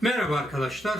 Merhaba arkadaşlar.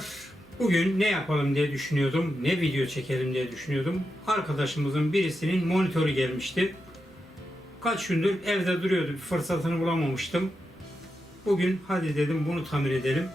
Bugün ne yapalım diye düşünüyordum, ne video çekelim diye düşünüyordum. Arkadaşımızın birisinin monitörü gelmişti. Kaç gündür evde duruyordu, bir fırsatını bulamamıştım. Bugün hadi dedim bunu tamir edelim.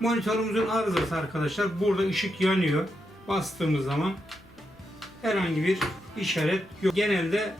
Monitörümüzün arızası arkadaşlar. Burada ışık yanıyor. Bastığımız zaman herhangi bir işaret yok. Genelde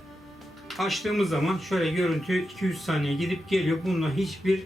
açtığımız zaman şöyle görüntü 200 saniye gidip geliyor. Bunda hiçbir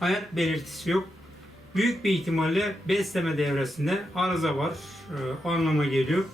hayat belirtisi yok. Büyük bir ihtimalle besleme devresinde arıza var. e, anlama geliyor.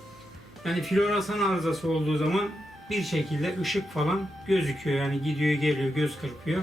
Yani floresan arızası olduğu zaman bir şekilde ışık falan gözüküyor. Yani gidiyor geliyor göz kırpıyor.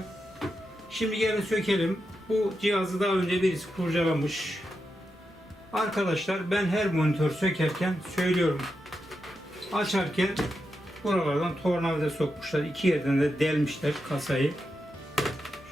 Şimdi gelin sökelim. Bu cihazı daha önce birisi kurcalamış. Arkadaşlar ben her monitör sökerken söylüyorum. Açarken buralardan tornavida sokmuşlar. İki yerden de delmişler kasayı.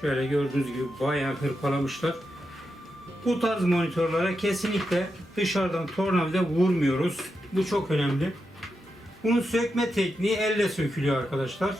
Şöyle gördüğünüz gibi bayağı hırpalamışlar. Bu tarz monitörlere kesinlikle dışarıdan tornavida vurmuyoruz. Bu çok önemli. Bunun sökme tekniği elle sökülüyor arkadaşlar.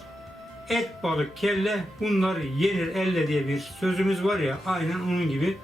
Et, balık, kelle bunlar yenir elle diye bir sözümüz var ya aynen onun gibi.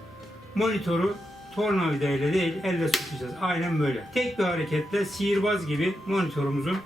Monitörü tornavida ile değil elle sökeceğiz. Aynen böyle. Tek bir hareketle sihirbaz gibi monitörümüzün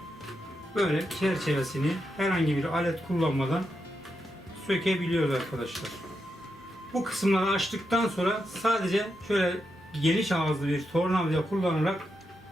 böyle çerçevesini herhangi bir alet kullanmadan sökebiliyoruz arkadaşlar. Bu kısımları açtıktan sonra sadece şöyle geniş ağızlı bir tornavida kullanarak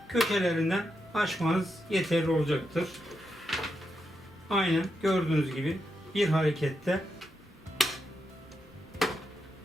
köşelerinden açmanız yeterli olacaktır. Aynen gördüğünüz gibi bir harekette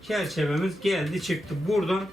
çerçevemiz geldi çıktı. Buradan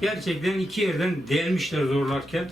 gerçekten iki yerden delmişler zorlarken.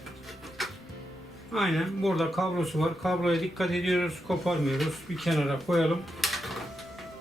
Aynen burada kablosu var. Kabloya dikkat ediyoruz. Koparmıyoruz. Bir kenara koyalım.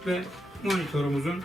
Ve monitörümüzün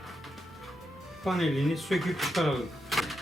panelini söküp çıkaralım.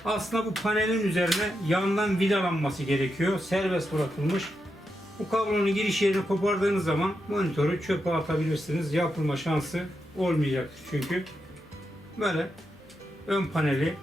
Aslında bu panelin üzerine yandan vidalanması gerekiyor. Serbest bırakılmış. Bu kablonun giriş yerini kopardığınız zaman monitörü çöpe atabilirsiniz. Yapılma şansı olmayacaktır çünkü. Böyle ön paneli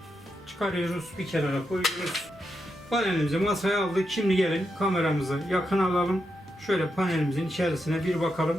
çıkarıyoruz. Bir kenara koyuyoruz. Panelimizi masaya aldık. Şimdi gelin kameramızı yakın alalım. Şöyle panelimizin içerisine bir bakalım.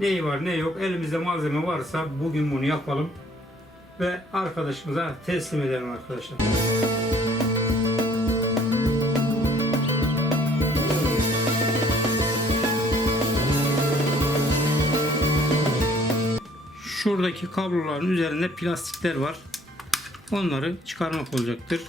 Neyi var ne yok. Elimizde malzeme varsa bugün bunu yapalım ve arkadaşımıza teslim edelim arkadaşlar. Şuradaki kabloların üzerinde plastikler var. Onları çıkarmak olacaktır.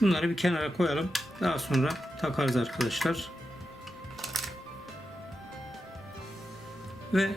Bunları bir kenara koyalım. Daha sonra takarız arkadaşlar. Ve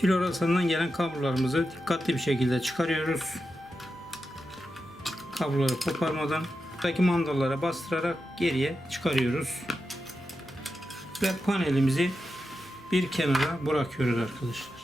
floresandan gelen kablolarımızı dikkatli bir şekilde çıkarıyoruz. Kabloları koparmadan buradaki mandallara bastırarak geriye çıkarıyoruz. Ve panelimizi bir kenara bırakıyoruz arkadaşlar.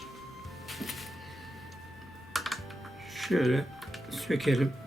Şöyle sökelim.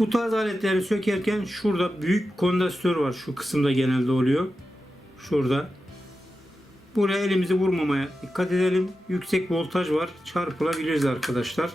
Bu tarz aletleri sökerken şurada büyük kondansatör var. Şu kısımda genelde oluyor. Şurada. Buraya elimizi vurmamaya dikkat edelim. Yüksek voltaj var. Çarpılabiliriz arkadaşlar.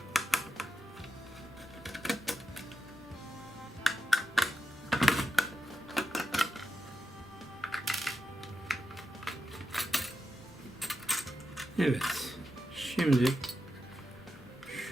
Evet. Şimdi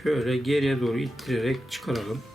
şöyle geriye doğru ittirerek çıkaralım.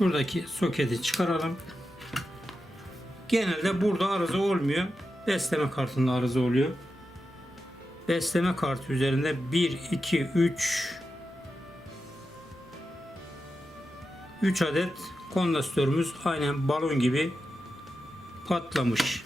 Şuradaki soketi çıkaralım. Genelde burada arıza olmuyor. Besleme kartında arıza oluyor. Besleme kartı üzerinde 1, 2, 3 3 adet kondansatörümüz aynen balon gibi patlamış.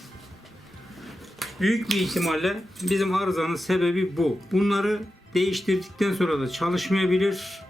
Büyük bir ihtimalle bizim arızanın sebebi bu. Bunları değiştirdikten sonra da çalışmayabilir.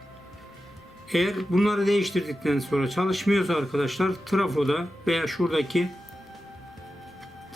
Eğer bunları değiştirdikten sonra çalışmıyorsa arkadaşlar trafoda veya şuradaki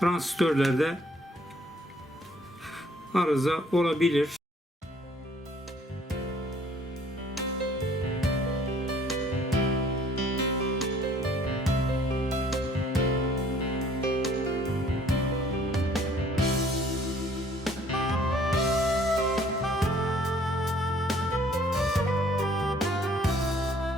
transistörlerde arıza olabilir.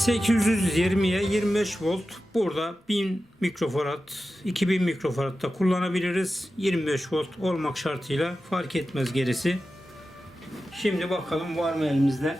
820'ye 25 volt. Burada 1000 mikrofarad, 2000 mikrofarad da kullanabiliriz. 25 volt olmak şartıyla fark etmez gerisi. Şimdi bakalım var mı elimizde.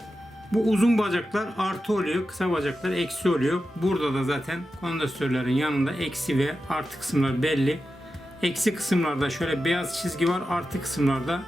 Bu uzun bacaklar artı oluyor, kısa bacaklar eksi oluyor. Burada da zaten kondansatörlerin yanında eksi ve artı kısımlar belli. Eksi kısımlarda şöyle beyaz çizgi var, artı kısımlarda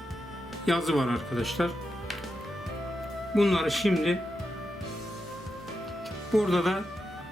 yazı var arkadaşlar. Bunları şimdi burada da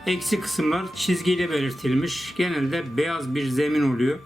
eksi kısımlar çizgiyle belirtilmiş. Genelde beyaz bir zemin oluyor.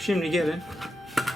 Şimdi gelin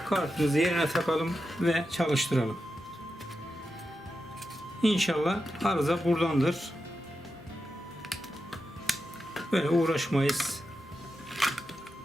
kartımızı yerine takalım ve çalıştıralım. İnşallah arıza buradandır. Böyle uğraşmayız.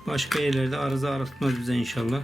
Başka yerlerde arıza aratmaz bize inşallah.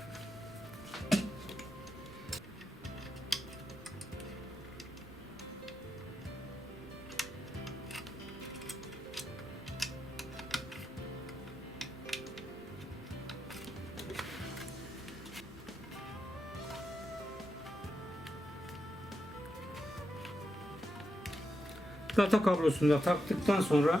Data kablosunu da taktıktan sonra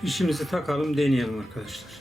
fişimizi takalım deneyelim arkadaşlar.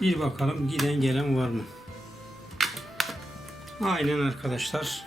Bir bakalım giden gelen var mı? Aynen arkadaşlar.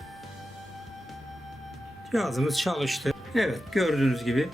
Cihazımız çalıştı. Evet gördüğünüz gibi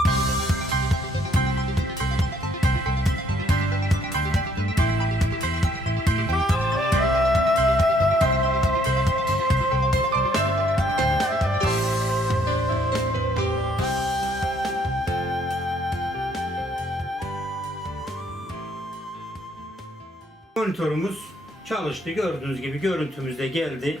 Monitörümüz çalıştı. Gördüğünüz gibi görüntümüz de geldi.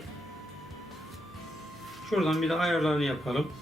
Şuradan bir de ayarlarını yapalım.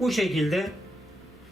Bu şekilde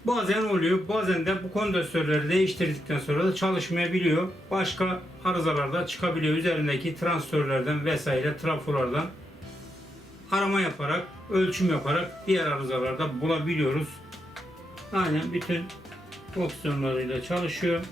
bazen oluyor. Bazen de bu kondansatörleri değiştirdikten sonra da çalışmayabiliyor. Başka arızalar da çıkabiliyor. Üzerindeki transistörlerden vesaire trafolardan arama yaparak, ölçüm yaparak diğer arızalarda bulabiliyoruz. Aynen bütün opsiyonlarıyla çalışıyor.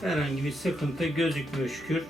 Herhangi bir sıkıntı gözükmüyor şükür.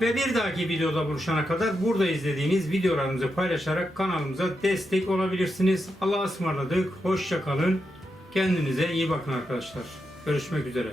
Ve bir dahaki videoda buluşana kadar burada izlediğiniz videolarımızı paylaşarak kanalımıza destek olabilirsiniz. Allah'a ısmarladık. Hoşça kalın. Kendinize iyi bakın arkadaşlar. Görüşmek üzere.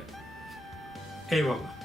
Eyvallah.